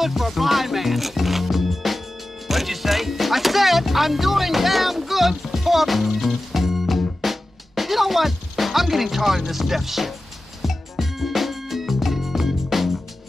good for a blind man. What'd you say? I said I'm doing damn good for. You know what? I'm getting tired of this deaf shit.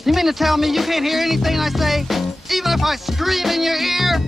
You mean to tell me you can't hear anything I say, even if I scream in your ear?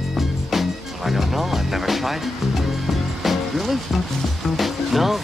I don't know. I've never tried. Really? No.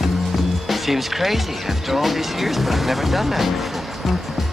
Seems crazy after all these years, but I've never done that before.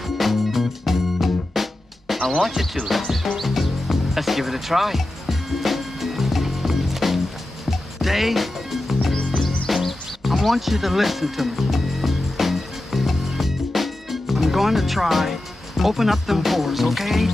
I want you to. Let's, give it a try. Dave, I want you to listen to me. I'm going to try. Open up them pores, okay?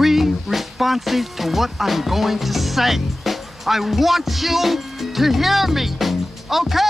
Be responsive to what I'm going to say. I want you to hear me, okay?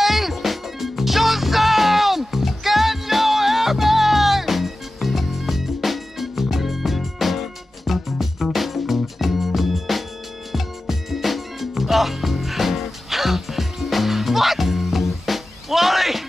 Wally!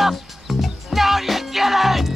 Now you get.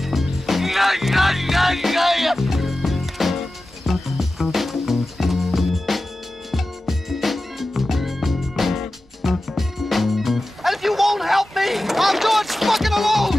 And if you won't help me, I'll do it fucking alone!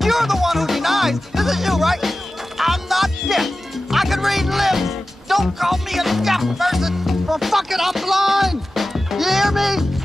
You're the one who denies. This is you, right? I'm not deaf. I can read lips. Don't call me a deaf person, or fuck it, I'm blind. You hear me?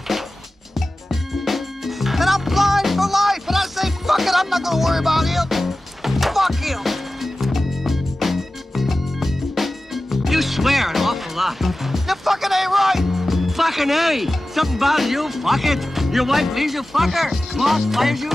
An. You fucking ain't right. Fucking A! Something bothers you, fuck it! Your wife leaves you, fuck her! Boss fires you?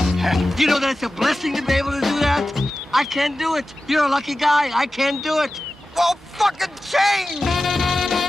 You know that it's a blessing to be able to do that? I can't do it. You're a lucky guy. I can't do it. Well, fucking change.